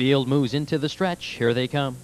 Field moves into the stretch. Here they come.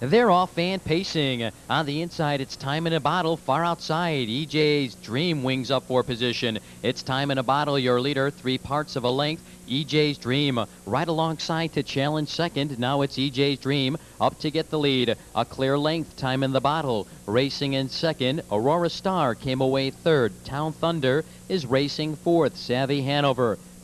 They're off and pacing. On the inside, it's time in a bottle. Far outside, EJ's Dream wings up for position. It's time in a bottle, your leader, three parts of a length. EJ's Dream uh, right alongside to challenge second. Now it's EJ's Dream up to get the lead. A clear length, time in the bottle. Racing in second. Aurora's Star came away third. Town Thunder is racing fourth. Savvy Hanover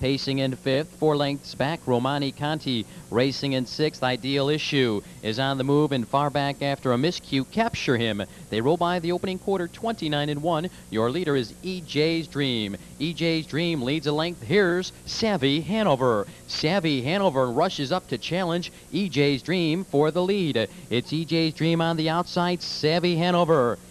Pacing in fifth, four lengths back, Romani Conti. Racing in sixth, Ideal Issue is on the move and far back after a miscue. Capture him. They roll by the opening quarter 29 and 1. Your leader is EJ's Dream. EJ's Dream leads a length. Here's Savvy Hanover. Savvy Hanover rushes up to challenge EJ's Dream for the lead. It's EJ's Dream on the outside, Savvy Hanover.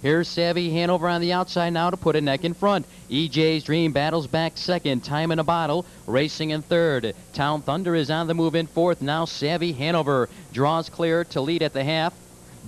Here's Savvy Hanover on the outside now to put a neck in front. EJ's Dream battles back second. Time in a bottle. Racing in third. Town Thunder is on the move in fourth. Now Savvy Hanover draws clear to lead at the half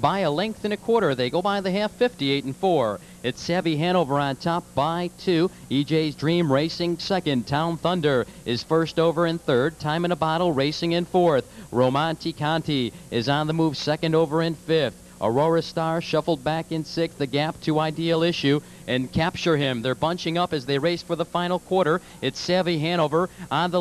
by a length and a quarter. They go by the half 58 and 4. It's Savvy Hanover on top by two. EJ's Dream racing second. Town Thunder is first over in third. Time in a bottle racing in fourth. Romanti Conti is on the move second over in fifth. Aurora's Star shuffled back in sixth, the gap to Ideal Issue, and capture him. They're bunching up as they race for the final quarter. It's Savvy Hanover on the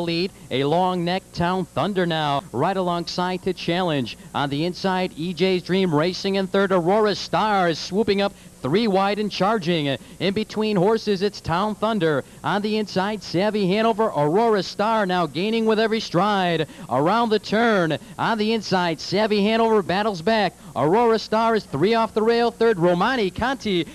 lead. A long neck Town Thunder now, right alongside to challenge. On the inside, EJ's Dream racing in third. Aurora's Star is swooping up Three wide and charging. In between horses, it's Town Thunder. On the inside, Savvy Hanover, Aurora's Star now gaining with every stride. Around the turn, on the inside, Savvy Hanover battles back. Aurora's Star is three off the rail. Third, Romani Conti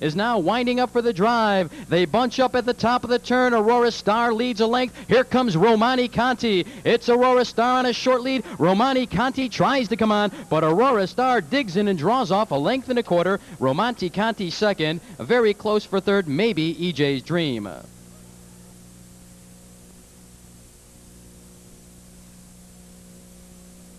is now winding up for the drive. They bunch up at the top of the turn. Aurora's Star leads a length. Here comes Romani Conti. It's Aurora's Star on a short lead. Romani Conti tries to come on, but Aurora's Star digs in and draws off a length and a quarter. Romani Conti second, very close for third, maybe EJ's Dream.